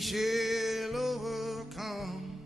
shall overcome.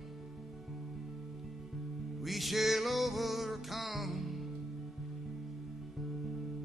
We shall overcome.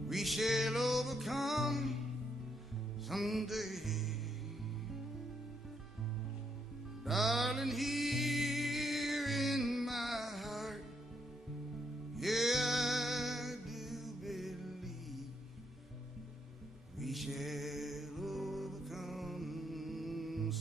We shall overcome someday. Darling, here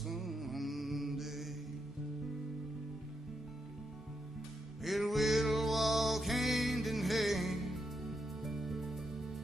someday. We'll, we'll walk hand in hand.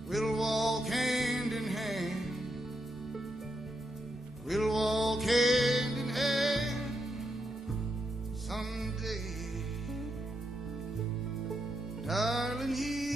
We'll walk hand in hand. We'll walk hand in hand someday. Darling, here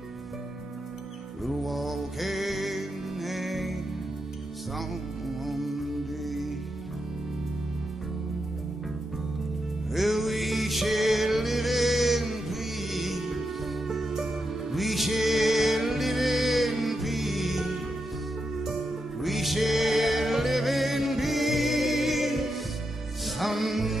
someday.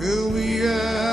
We are